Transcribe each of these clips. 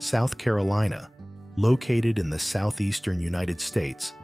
South Carolina, located in the southeastern United States,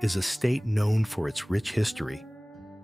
is a state known for its rich history,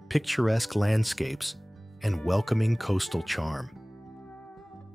picturesque landscapes, and welcoming coastal charm.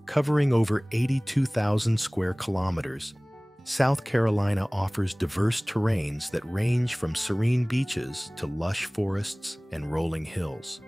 Covering over 82,000 square kilometers, South Carolina offers diverse terrains that range from serene beaches to lush forests and rolling hills.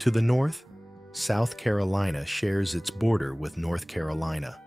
To the north, South Carolina shares its border with North Carolina,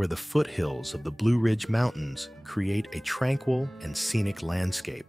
where the foothills of the Blue Ridge Mountains create a tranquil and scenic landscape.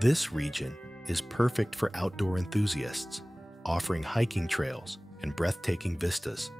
This region is perfect for outdoor enthusiasts, offering hiking trails and breathtaking vistas.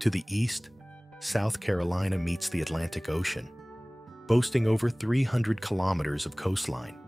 To the east, South Carolina meets the Atlantic Ocean, boasting over 300 kilometers of coastline.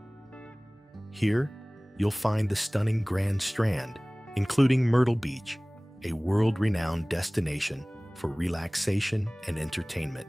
Here, you'll find the stunning Grand Strand, including Myrtle Beach, a world-renowned destination for relaxation and entertainment.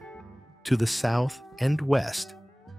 To the south and west,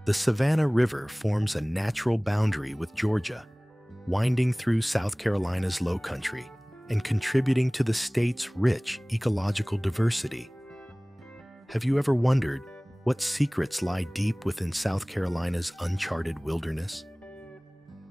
the Savannah River forms a natural boundary with Georgia, winding through South Carolina's low country and contributing to the state's rich ecological diversity. Have you ever wondered what secrets lie deep within South Carolina's uncharted wilderness?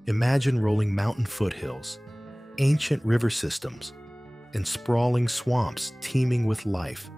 Imagine rolling mountain foothills, ancient river systems, and sprawling swamps teeming with life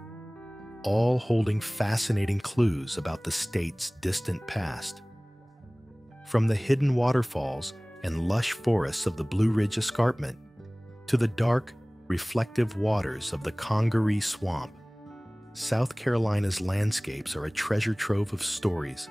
all holding fascinating clues about the state's distant past. From the hidden waterfalls and lush forests of the Blue Ridge Escarpment to the dark, reflective waters of the Congaree Swamp, South Carolina's landscapes are a treasure trove of stories,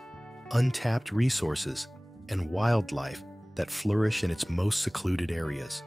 untapped resources, and wildlife that flourish in its most secluded areas.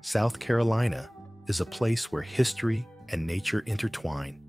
South Carolina is a place where history and nature intertwine,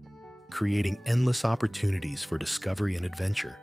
creating endless opportunities for discovery and adventure.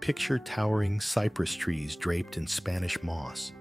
Picture towering cypress trees draped in Spanish moss,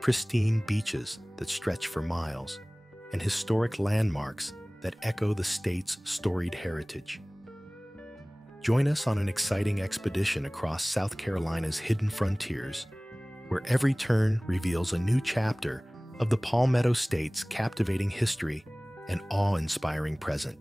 pristine beaches that stretch for miles, and historic landmarks that echo the state's storied heritage. Join us on an exciting expedition across South Carolina's hidden frontiers, where every turn reveals a new chapter of the Palmetto State's captivating history and awe-inspiring present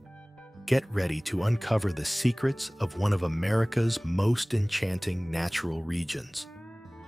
get ready to uncover the secrets of one of America's most enchanting natural regions.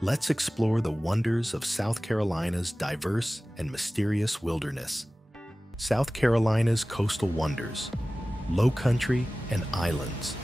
Let's explore the wonders of South Carolina's diverse and mysterious wilderness. South Carolina's coastal wonders, low country, and islands.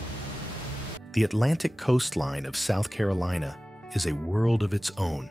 The Atlantic coastline of South Carolina is a world of its own,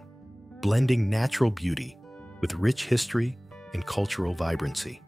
blending natural beauty with rich history and cultural vibrancy.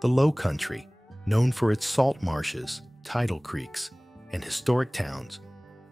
The Low Country known for its salt marshes, tidal creeks, and historic towns,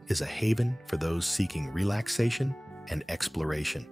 is a haven for those seeking relaxation and exploration.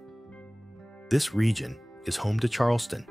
This region is home to Charleston,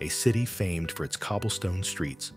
a city famed for its cobblestone streets,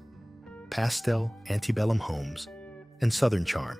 pastel antebellum homes, and southern charm.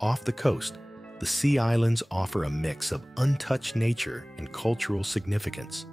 Off the coast, the Sea Islands offer a mix of untouched nature and cultural significance.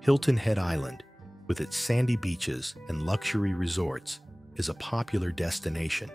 Hilton Head Island with its sandy beaches and luxury resorts, is a popular destination.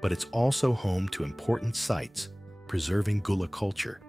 But it's also home to important sites preserving Gullah culture,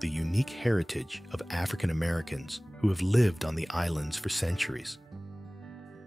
the unique heritage of African Americans who have lived on the islands for centuries.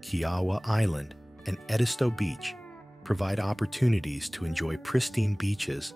Kiawah Island and Edisto Beach provide opportunities to enjoy pristine beaches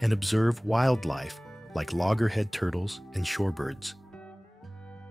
and observe wildlife like loggerhead turtles and shorebirds.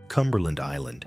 Cumberland Island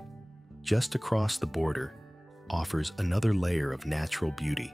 just across the border, offers another layer of natural beauty,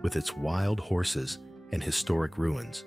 with its wild horses and historic ruins.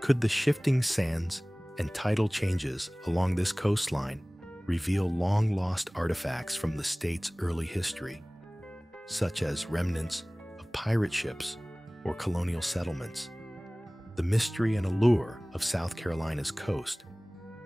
Could the shifting sands and tidal changes along this coastline reveal long-lost artifacts from the state's early history, such as remnants pirate ships or colonial settlements? The mystery and allure of South Carolina's coast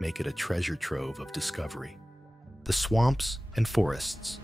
make it a treasure trove of discovery the swamps and forests.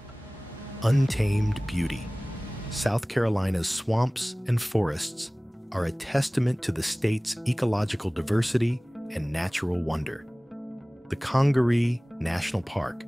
Untamed beauty. South Carolina's swamps and forests are a testament to the state's ecological diversity and natural wonder. The Congaree National Park,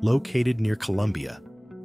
located near Columbia,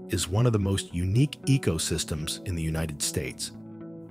is one of the most unique ecosystems in the United States,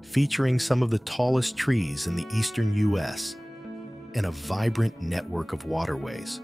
featuring some of the tallest trees in the eastern U.S. and a vibrant network of waterways.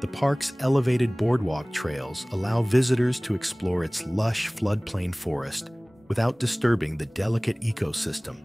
The park's elevated boardwalk trails allow visitors to explore its lush floodplain forest without disturbing the delicate ecosystem.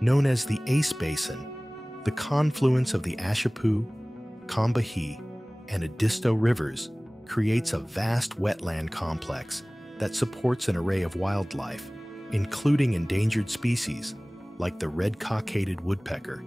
Known as the Ace Basin, the confluence of the Ashepoo, Combahee, and Edisto rivers creates a vast wetland complex that supports an array of wildlife, including endangered species like the red-cockaded woodpecker.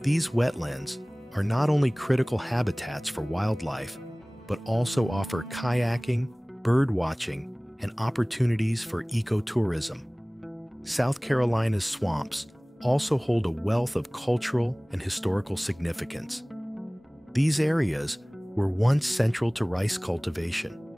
These wetlands are not only critical habitats for wildlife, but also offer kayaking, bird watching, and opportunities for ecotourism. South Carolina's swamps also hold a wealth of cultural and historical significance. These areas were once central to rice cultivation,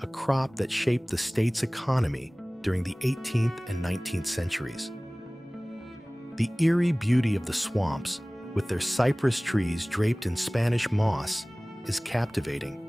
a crop that shaped the state's economy during the 18th and 19th centuries. The eerie beauty of the swamps with their cypress trees draped in Spanish moss, is captivating,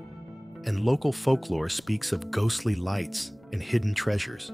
and local folklore speaks of ghostly lights and hidden treasures.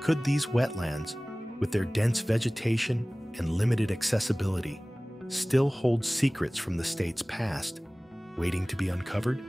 Could these wetlands, with their dense vegetation and limited accessibility, still hold secrets from the state's past, waiting to be uncovered?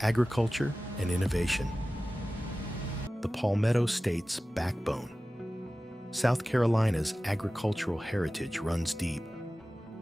Agriculture and innovation. The Palmetto State's backbone South Carolina's agricultural heritage runs deep,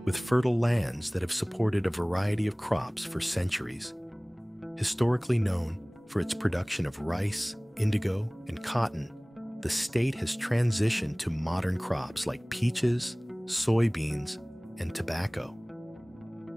with fertile lands that have supported a variety of crops for centuries. Historically known for its production of rice, indigo, and cotton, the state has transitioned to modern crops like peaches, soybeans, and tobacco.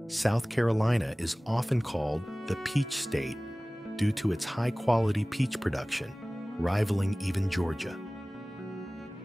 South Carolina is often called the Peach State due to its high quality peach production, rivaling even Georgia.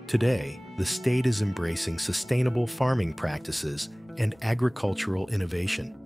Today, the state is embracing sustainable farming practices and agricultural innovation.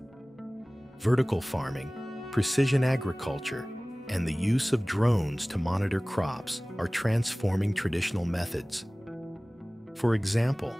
Vertical farming, precision agriculture, and the use of drones to monitor crops are transforming traditional methods. For example,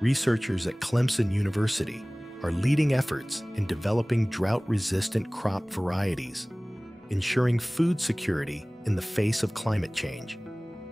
researchers at Clemson University are leading efforts in developing drought-resistant crop varieties, ensuring food security in the face of climate change.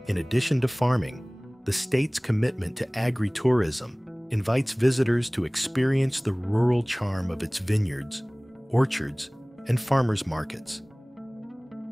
In addition to farming, the state's commitment to agritourism invites visitors to experience the rural charm of its vineyards, orchards, and farmers markets.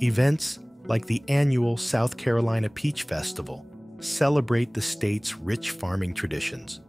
Events like the annual South Carolina Peach Festival celebrate the state's rich farming traditions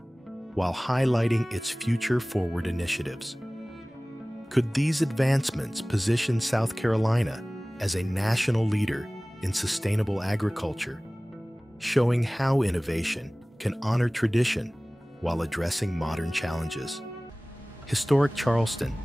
while highlighting its future-forward initiatives. Could these advancements position South Carolina as a national leader in sustainable agriculture showing how innovation can honor tradition while addressing modern challenges. Historic Charleston,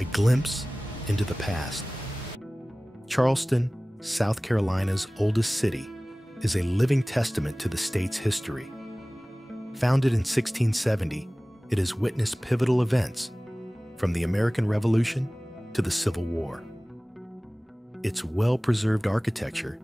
a glimpse into the past. Charleston, South Carolina's oldest city, is a living testament to the state's history. Founded in 1670, it has witnessed pivotal events from the American Revolution to the Civil War. Its well-preserved architecture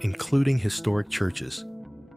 including historic churches,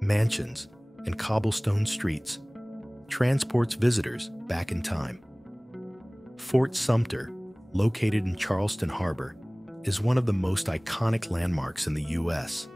mansions, and cobblestone streets, transports visitors back in time. Fort Sumter, located in Charleston Harbor, is one of the most iconic landmarks in the U.S.,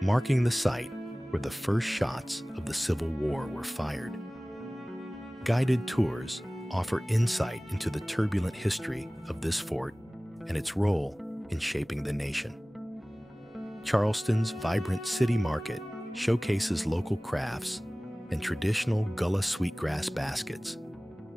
marking the site where the first shots of the Civil War were fired. Guided tours offer insight into the turbulent history of this fort and its role in shaping the nation. Charleston's vibrant city market showcases local crafts and traditional Gullah sweetgrass baskets,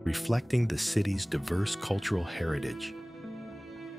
reflecting the city's diverse cultural heritage.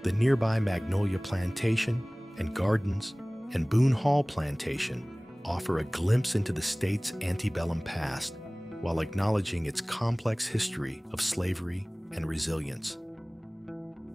The nearby Magnolia Plantation and Gardens and Boone Hall Plantation offer a glimpse into the state's antebellum past while acknowledging its complex history of slavery and resilience.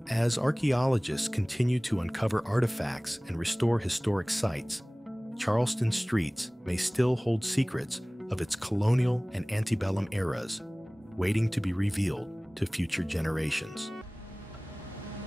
As archaeologists continue to uncover artifacts and restore historic sites, Charleston streets may still hold secrets of its colonial and antebellum eras, waiting to be revealed to future generations.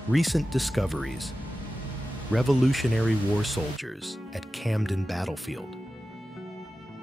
Recent discoveries Revolutionary War soldiers at Camden Battlefield.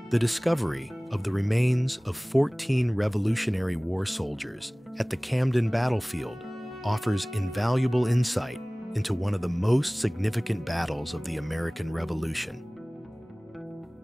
The discovery of the remains of 14 Revolutionary War soldiers at the Camden Battlefield offers invaluable insight into one of the most significant battles of the American Revolution.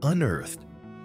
Unearthed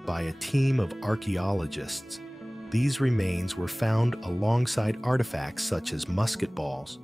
by a team of archaeologists, these remains were found alongside artifacts such as musket balls,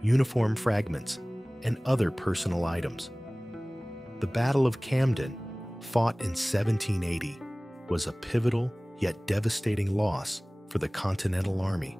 uniform fragments, and other personal items. The Battle of Camden, fought in 1780, was a pivotal yet devastating loss for the Continental Army.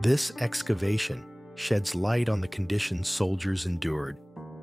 This excavation sheds light on the conditions soldiers endured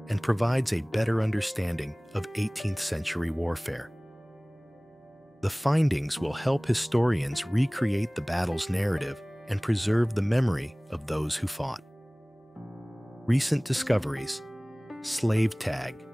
and provides a better understanding of 18th century warfare. The findings will help historians recreate the battle's narrative and preserve the memory of those who fought. Recent discoveries Slave Tag,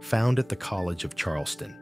found at the College of Charleston.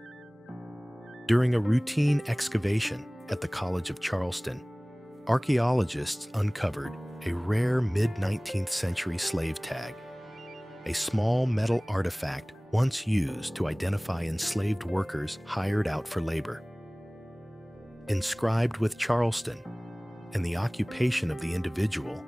During a routine excavation at the College of Charleston, archaeologists uncovered a rare mid 19th century slave tag, a small metal artifact once used to identify enslaved workers hired out for labor. Inscribed with Charleston and the occupation of the individual,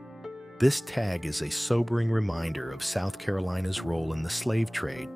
this tag is a sobering reminder of South Carolina's role in the slave trade.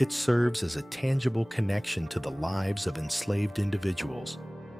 It serves as a tangible connection to the lives of enslaved individuals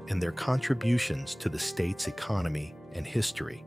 and their contributions to the state's economy and history.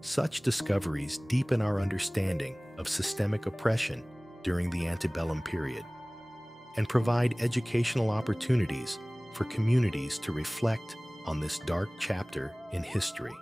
Such discoveries deepen our understanding of systemic oppression during the antebellum period and provide educational opportunities for communities to reflect on this dark chapter in history.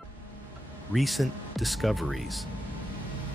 Recent discoveries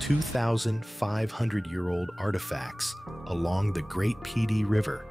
2,500 year old artifacts along the Great Pee Dee River,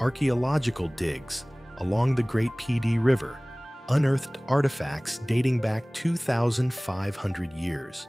archaeological digs along the Great Pee Dee River, unearthed artifacts dating back 2,500 years,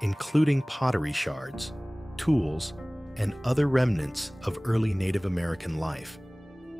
including pottery shards, tools, and other remnants of early Native American life.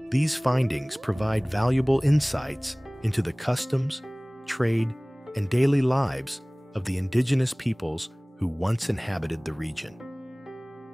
These findings provide valuable insights into the customs, trade, and daily lives of the indigenous peoples who once inhabited the region.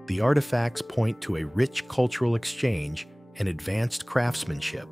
The artifacts point to a rich cultural exchange and advanced craftsmanship.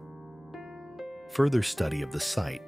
Further study of the site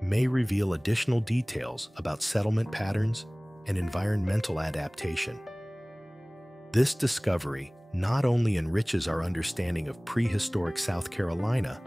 may reveal additional details about settlement patterns and environmental adaptation. This discovery not only enriches our understanding of prehistoric South Carolina,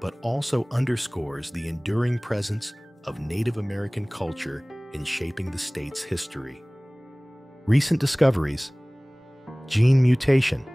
but also underscores the enduring presence of Native American culture in shaping the state's history. Recent discoveries Gene mutation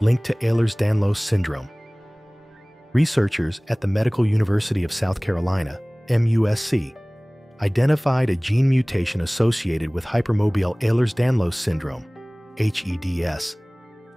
linked to Ehlers-Danlos syndrome. Researchers at the Medical University of South Carolina, MUSC, identified a gene mutation associated with hypermobile Ehlers-Danlos syndrome, HEDS,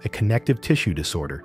a connective tissue disorder.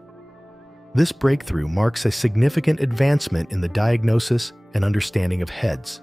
This breakthrough marks a significant advancement in the diagnosis and understanding of HEDS,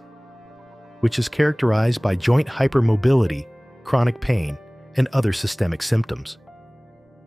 which is characterized by joint hypermobility, chronic pain, and other systemic symptoms.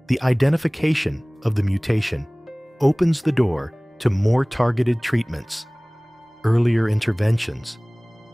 The identification of the mutation opens the door to more targeted treatments, earlier interventions,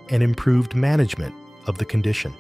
and improved management of the condition.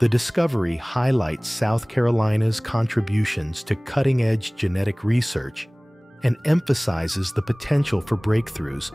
The discovery highlights South Carolina's contributions to cutting edge genetic research and emphasizes the potential for breakthroughs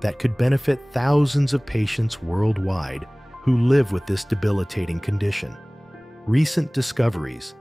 that could benefit thousands of patients worldwide who live with this debilitating condition. Recent discoveries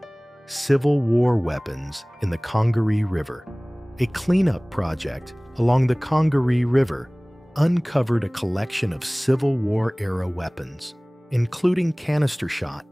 Civil War weapons in the Congaree River. A cleanup project along the Congaree River uncovered a collection of Civil War era weapons including canister shot,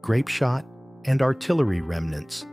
grape shot, and artillery remnants.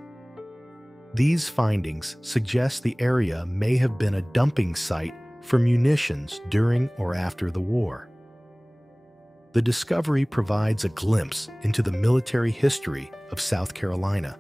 These findings suggest the area may have been a dumping site for munitions during or after the war. The discovery provides a glimpse into the military history of South Carolina,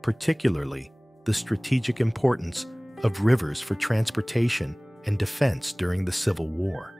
particularly the strategic importance of rivers for transportation and defense during the Civil War.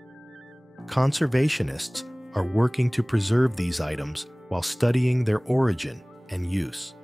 Conservationists are working to preserve these items while studying their origin and use.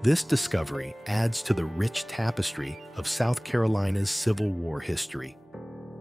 This discovery adds to the rich tapestry of South Carolina's Civil War history,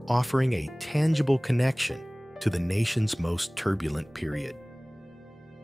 offering a tangible connection to the nation's most turbulent period.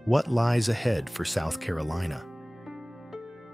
What lies ahead for South Carolina?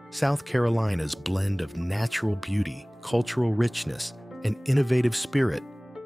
South Carolina's blend of natural beauty, cultural richness, and innovative spirit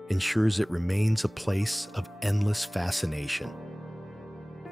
ensures it remains a place of endless fascination.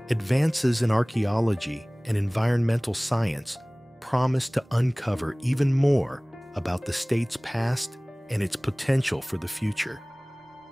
Advances in archaeology and environmental science promise to uncover even more about the state's past and its potential for the future.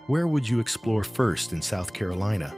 Where would you explore first in South Carolina?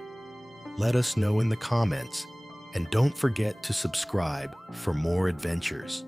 Let us know in the comments, and don't forget to subscribe for more adventures.